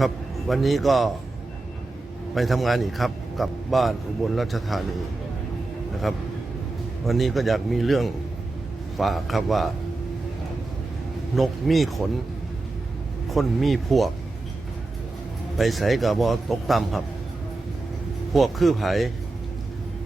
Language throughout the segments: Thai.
ครับวันนี้ก็ไปทำงานอีกครับกับบ้านอุบลราชธานีนะครับ วันนี้ก็อยากมีเรื่องฝากครับว่า นกมีขน คนมีพวก ไปใส่กับบอตกต่ำครับ พวกคือไผ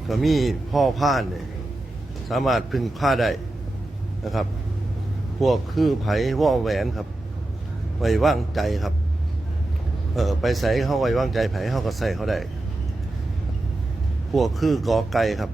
ก็มีพ่อพ่านเนี่ยสามารถพึ่งผ้าได้นะครับ พวกคือไผว่อแหวนครับ ไว้ว่างใจครับ ออไปใส่เขาไว้วางใจไผเขาก็ใส่เขาได้ พวกคือกอไก่ครับ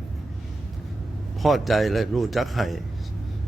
พอใจและรู้จักให้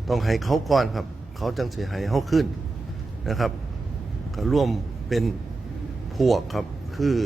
ต้องให้เขาก่อนครับ เขาจังสิให้เขาขึ้นนะครับ ก็ร่วมเป็นพวกครับ คือ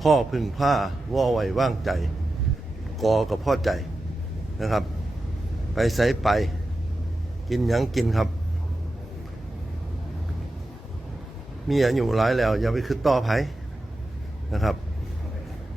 พ่อพึ่งผ้าว่าไว้ว่างใจ กอกับพ่อใจนะครับ ไปใส่ไป กินยังกินครับ มีอายุหลายแล้ว อย่าไปคิดต่อไผนะครับ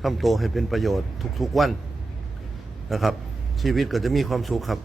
ทำตัวให้เป็นประโยชน์ทุกๆวันนะครับ ชีวิตก็จะมีความสุขครับ